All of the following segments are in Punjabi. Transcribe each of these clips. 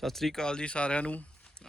ਸਤਿ ਸ੍ਰੀ ਅਕਾਲ ਜੀ ਸਾਰਿਆਂ ਨੂੰ।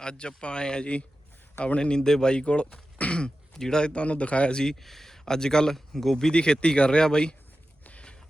ਅੱਜ ਆਪਾਂ ਆਏ ਆ ਜੀ ਆਪਣੇ ਨਿੰਦੇ ਬਾਈ ਕੋਲ ਜਿਹੜਾ ਤੁਹਾਨੂੰ ਦਿਖਾਇਆ ਸੀ। ਅੱਜ ਕੱਲ ਗੋਭੀ ਦੀ ਖੇਤੀ ਕਰ ਰਿਹਾ ਬਾਈ।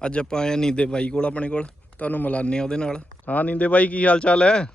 ਅੱਜ ਆਪਾਂ ਆਏ ਆ ਨਿੰਦੇ ਬਾਈ ਕੋਲ ਆਪਣੇ ਕੋਲ। ਤੁਹਾਨੂੰ ਮਿਲਾਨੇ ਆ ਉਹਦੇ ਨਾਲ। ਹਾਂ ਨਿੰਦੇ ਬਾਈ ਕੀ ਹਾਲ ਚਾਲ ਹੈ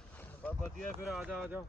ਵਧੀਆ ਫਿਰ ਆ ਜਾ ਆ ਜਾ।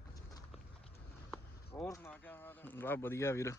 ਹੋਰ ਸੁਣਾ ਕਿਆ ਹਾਲ ਹੈ? ਵਧੀਆ ਵੀਰ।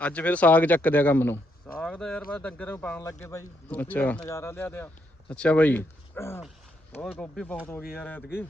ਅੱਜ ਫਿਰ ਸਾਗ ਚੱਕ ਦਿਆ ਕੰਮ ਨੂੰ। ਸਾਗ ਦਾ ਯਾਰ ਬਸ ਡੰਗਰ ਨੂੰ ਪਾਣ ਲੱਗੇ ਬਾਈ। ਗੋਭੀ। ਦਾ ਨਜ਼ਾਰਾ ਲਿਆ ਦਿਆ। ਅੱਛਾ ਬਾਈ। ਹੋਰ ਗੋਭੀ ਬਹੁਤ ਹੋ ਗਈ ਯਾਰ ਐਤਕੀ।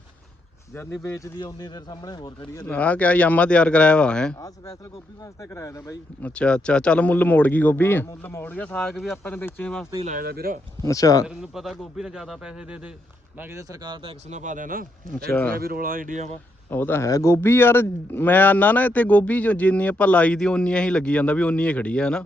ਜੰਨੀ ਵੇਚਦੀ ਆਉਂਦੀ ਫਿਰ ਸਾਹਮਣੇ ਹੋਰ ਖੜੀ ਆ। ਆਹ ਕਿਆ ਯਾਮਾ ਤਿਆਰ ਕਰਾਇਆ ਵਾ ਹੈ? ਆਹ ਸਪੈਸ਼ਲ ਗੋਭੀ ਵਾਸਤੇ ਕਰਾਇਆ ਦਾ ਬਾਈ। ਅੱਛਾ ਅੱਛਾ ਚੱਲ ਮੁੱਲ ਮੋੜ ਗਈ ਗੋਭੀ। ਆਹ ਮੁੱਲ ਮੋੜ ਗਿਆ ਸਾਗ ਵੀ ਆਪਾਂ ਨੇ ਵੇਚਣ ਵਾਸਤੇ ਹੀ ਲਾਇਆ ਦਾ ਵੀਰ। ਅੱਛਾ। ਤੈਨੂੰ ਪਤਾ ਗੋਭੀ ਨੇ ਜ਼ਿਆਦਾ ਪੈਸੇ ਦੇ ਦੇ ਬਾਕੀ ਤੇ ਸਰਕਾਰ ਟੈਕਸ ਨਾ ਪਾ ਦੇਣਾ ਅੱਛਾ। ਟੈਕਸ ਵੀ ਰੋਲਾ ਇੰਡੀਆ ਵਾ। ਉਹ ਤਾਂ ਹੈ ਗੋਭੀ ਯਾਰ ਮੈਂ ਆਨਾ ਨਾ ਇੱਥੇ ਗੋਭੀ ਜੋ ਜਿੰਨੀ ਆਪਾਂ ਲਾਈ ਦੀ ਉਨੀ ਹੀ ਲੱਗੀ ਜਾਂਦਾ ਵੀ ਉਨੀ ਹੀ ਖੜੀ ਹੈ ਨਾ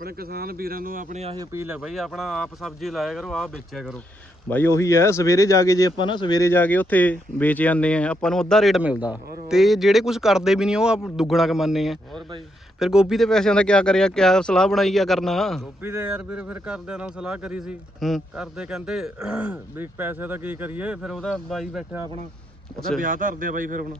ਆਪਣੇ ਕਿਸਾਨ ਵੀਰਾਂ ਨੂੰ ਆਪਣੀ ਆਹੀ ਅਪੀਲ ਹੈ ਬਾਈ ਆਪਣਾ ਆਪ ਸਬਜ਼ੀ ਲਾਇਆ ਕਰੋ ਆਪ ਵੇਚਿਆ ਕਰੋ। ਬਾਈ ਉਹੀ ਹੈ ਸਵੇਰੇ ਜਾ ਕੇ ਜੇ ਆਪਾਂ ਨਾ ਸਵੇਰੇ ਜਾ ਕੇ ਉੱਥੇ ਵੇਚ ਜਾਂਦੇ ਆ ਆਪਾਂ ਨੂੰ ਅੱਧਾ ਰੇਟ ਮਿਲਦਾ। ਹੋਰ ਹੋਰ। ਤੇ ਜਿਹੜੇ ਕੁਝ ਕਰਦੇ ਵੀ ਨਹੀਂ ਉਹ ਆਪ ਦੁੱਗਣਾ ਕਮਾਉਂਦੇ ਆ। ਹੋਰ ਬਾਈ। ਫਿਰ ਗੋਭੀ ਦੇ ਪੈਸਿਆਂ ਦਾ ਕਿਆ ਕਰਿਆ ਕਿਆ ਸਲਾਹ ਬਣਾਈ ਕਿਆ ਕਰਨਾ? ਗੋਭੀ ਦੇ ਯਾਰ ਵੀਰੇ ਫਿਰ ਘਰਦਿਆਂ ਨਾਲ ਸਲਾਹ ਕਰੀ ਸੀ। ਹੂੰ। ਘਰਦੇ ਕਹਿੰਦੇ ਵੀ ਪੈਸੇ ਦਾ ਕੀ ਕਰੀਏ ਫਿਰ ਉਹਦਾ ਬਾਈ ਬੈਠਾ ਆਪਣਾ। ਉਹਦਾ ਵਿਆਹ ਧਰਦੇ ਆ ਬਾਈ ਫਿਰ ਹੁਣ।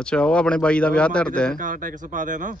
ਅੱਛਾ ਉਹ ਆਪਣੇ ਬਾਈ ਦਾ ਵਿਆਹ ਧਰਦਾ ਹੈ। ਸਰਕਾਰ ਟੈਕਸ ਪਾ ਦੇ ਨਾ।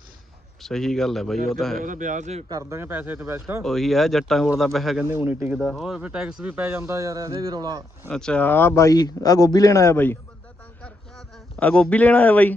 ਸਹੀ ਗੱਲ ਹੈ ਬਾਈ ਉਹ ਤਾਂ ਹੈ। ਉਹਦਾ ਵਿਆਹ 'ਚ ਕਰ ਦਾਂਗੇ ਪੈਸੇ ਇਨਵੈਸਟ ਉਹੀ ਹੈ ਜੱਟਾਂ ਕੋਲ ਦਾ ਪੈਸਾ ਕਹਿੰਦੇ ਉਨੀ ਟਿਕਦਾ ਹੋਰ ਫਿਰ ਟੈਕਸ ਵੀ ਪੈ ਜਾਂਦਾ ਯਾਰ ਇਹਦੇ ਵੀ ਰੋਲਾ। ਅੱਛਾ ਆ ਬਾਈ ਆ ਗੋਭੀ ਲੈਣ ਆਇਆ ਬਾਈ। ਆ ਗੋਭੀ ਲੈਣ ਆਇਆ ਬਾਈ।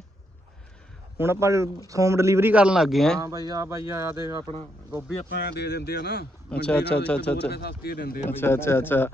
ਹੁਣ ਆਪਾਂ ਹੋਮ ਡਿਲੀਵਰੀ ਕਰਨ ਲੱਗ ਗਏ ਆ ਹਾਂ ਬਾਈ ਆ ਬਾਈ ਆਇਆ ਦੇਖ ਆਪਣਾ ਗੋਭੀ ਆਪਾਂ ਦੇ ਦਿੰਦੇ ਆ ਨਾ। ਅੱਛਾ, ਅੱਛਾ, ਅੱਛਾ, ਅੱਛਾ, ਅੱਛਾ। ਆ ਅੱਛਾ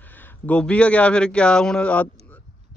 ਗੋਭੀ ਦਾ ਕਿਆ ਫਿਰ ਕਿਆ ਹੁਣ ਆ-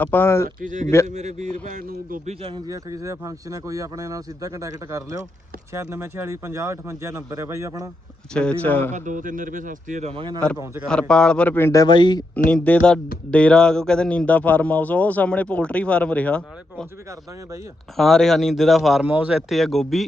ਆਪਾਂ ਬਾਕੀ ਜੇ ਕਿਸੇ ਮੇਰੇ ਵੀਰ ਭੈਣ ਨੂੰ ਗੋਭੀ ਚਾਹੀਦੀ ਆ ਕਿਸੇ ਦਾ ਫੰਕਸ਼ਨ ਹੈ ਕੋਈ ਆਪਣੇ ਨਾਲ ਸਿੱਧਾ ਕੰਟੈਕਟ ਕਰ ਲਿਓ। 96465058 ਨੰਬਰ ਹੈ ਬਾਈ ਆਪਣਾ। ਅੱਛਾ ਅੱਛਾ। ਆਪਾਂ 2-3 ਰੁਪਏ ਸਸਤੀ ਦੇਵਾਂਗੇ ਨਾਲ ਪਹੁੰਚ ਕਰਾਂਗੇ। ਹਰਪਾਲਪੁਰ ਪਿੰਡ ਹੈ ਬਾਈ ਨਿੰਦੇ ਦਾ ਡੇਰਾ ਉਹ ਕਹਿੰਦੇ ਨਿੰਦਾ ਫਾਰਮ ਹਾਊਸ ਉਹ ਸਾਹਮਣੇ ਪੋਲਟਰੀ ਫਾਰਮ ਰਿਹਾ। ਨਾਲੇ ਪਹੁੰਚ ਵੀ ਕਰ ਦਾਂਗੇ ਬਾਈ। ਹਾਂ ਰਿਹਾ ਨਿੰਦੇ ਦਾ ਫਾਰਮ ਹਾਊਸ ਇੱਥੇ ਹੈ ਗੋਭੀ।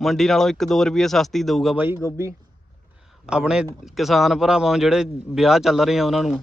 ਮੰਡੀ ਨਾਲੋਂ 1-2 ਰੁਪਏ ਸਸਤੀ ਦਊਗਾ ਬਾਈ ਗੋਭੀ। ਆਪਣੇ ਕਿਸਾਨ ਭਰਾਵਾਂ ਜਿਹੜੇ ਵਿਆਹ ਚੱਲ ਰਹੇ ਆ ਉਹਨਾਂ ਨੂੰ।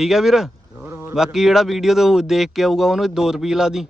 ਠੀਕ ਹੈ ਵੀਰ? ਹੋਰ ਹੋਰ ਬਾਕੀ ਜਿਹੜਾ ਵੀਡੀਓ ਤੋਂ ਦੇਖ ਕੇ ਆਊਗਾ ਉਹਨੂੰ 2 ਰੁਪਏ ਲਾ ਦੀ।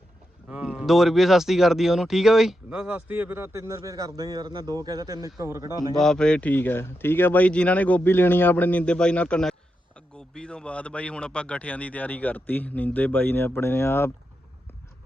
ਹਾਂ। 2 ਰੁਪਏ ਸਸਤੀ ਕਰਦੀ ਉਹਨੂੰ ਠੀਕ ਹੈ ਬਾਈ? ਨਾ ਸਸਤੀ ਹੈ ਫਿਰ 3 ਰੁਪਏ ਕਰ ਦਾਂਗੇ ਯਾਰ ਨਾ ਦੋ ਕਹਿੰਦਾ ਤਿੰਨ ਇੱਕ ਹੋਰ ਕਢਾ ਦਾਂਗੇ ਬਾ ਫੇਰ ਠੀਕ ਹੈ। ਠੀਕ ਹੈ ਬਾਈ ਜਿਨ੍ਹਾਂ ਨੇ ਗੋਭੀ ਲੈਣੀ ਆ ਆਪਣੇ ਨਿੰਦੇ ਬਾਈ ਨਾਲ ਕਨੈਕਟ ਗੋਭੀ ਤੋਂ ਬਾਅਦ ਬਾਈ ਹੁਣ ਆਪਾਂ ਗਠਿਆਂ ਦੀ ਤਿਆਰੀ ਕਰਤੀ। ਨਿੰਦੇ ਬਾਈ ਨੇ ਆਪਣੇ ਨੇ ਆ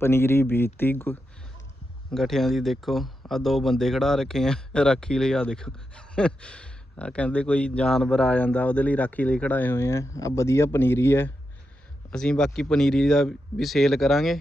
ਪਨੀਰੀ ਬੀਜਤੀ ਗਠਿਆਂ ਦੀ ਦੇਖੋ। ਆ ਦੋ ਬੰਦੇ ਖੜਾ ਰੱਖੇ ਆ ਰਾਖੀ ਲਈ ਆ ਦੇਖੋ। ਆ ਕਹਿੰਦੇ ਕੋਈ ਜਾਨਵਰ ਆ ਜਾਂਦਾ ਉਹਦੇ ਲਈ ਰਾਖੀ ਲਈ ਖੜਾਏ ਹੋਏ ਆ। ਆ ਵਧੀਆ ਪਨੀਰੀ ਹੈ। ਅਸੀਂ ਬਾਕੀ ਪਨੀਰੀ ਦਾ ਵੀ ਸੇਲ ਕਰਾਂਗੇ।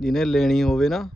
ਜਿਹਨੇ ਲੈਣੀ ਹੋਵੇ ਨਾ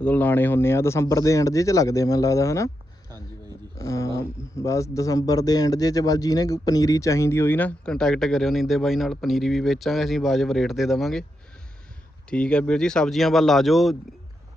ਉਦੋਂ ਲਾਣੇ ਹੁੰਨੇ ਆ। ਦਸੰਬਰ ਦੇ ਐਂਡ ਜੇ ਚ ਲੱਗਦੇ ਮੈਨੂੰ ਲੱਗਦਾ ਹਨਾ? ਹਾਂਜੀ ਬਾਈ ਜੀ। ਬਸ ਦਸੰਬਰ ਦੇ ਐਂਡ ਜੇ ਚ ਬਸ ਜਿਹਨੇ ਪਨੀਰੀ ਚਾਹੀਦੀ ਹੋਈ ਨਾ ਕੰਟੈਕਟ ਕਰਿਓ ਨਿੰਦੇ ਬਾਈ ਨਾਲ ਪਨੀਰੀ ਵੀ ਵੇਚਾਂਗੇ ਅਸੀਂ ਵਾਜਬ ਰੇਟ ਤੇ ਦੇਵਾਂਗੇ। ਠੀਕ ਹੈ ਵੀਰ ਜੀ ਸਬਜ਼ੀਆਂ ਵੱਲ ਆ ਜਾਓ।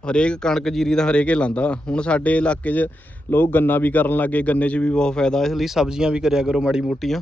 ਹਰੇਕ ਕਣਕ ਜੀਰੀ ਦਾ ਹਰੇਕ ਹੀ ਲਾਂਦਾ। ਹੁਣ ਸਾਡੇ ਇਲਾਕੇ 'ਚ ਲੋਕ ਗੰਨਾ ਵੀ ਕਰਨ ਲੱਗੇ ਗੰਨੇ 'ਚ ਵੀ ਬਹੁਤ ਫਾਇਦਾ, ਇਸ ਲਈ ਸਬਜ਼ੀਆਂ ਵੀ ਕਰਿਆ ਕਰੋ ਮਾੜੀ ਮੋਟੀਆਂ।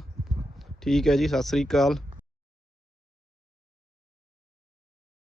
ਠੀਕ ਹੈ ਜੀ, ਸਤਿ ਸ੍ਰੀ ਅਕਾਲ।